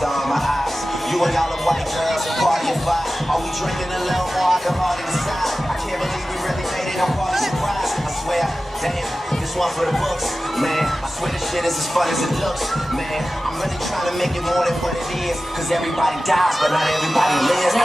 star in my eyes. You and all the white girls are party of five. Are we drinking a little more? I can hardly decide. I can't believe we really made it a party surprise. I swear, damn, this one for the books, man. I swear this shit is as fun as it looks, man. I'm really trying to make it more than what it is. Cause everybody dies, but not everybody lives.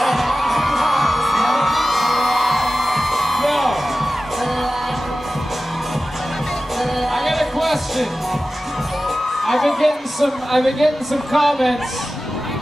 I got a question. I've been getting some I've been getting some comments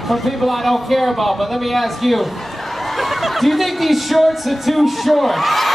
from people I don't care about, but let me ask you. Do you think these shorts are too short?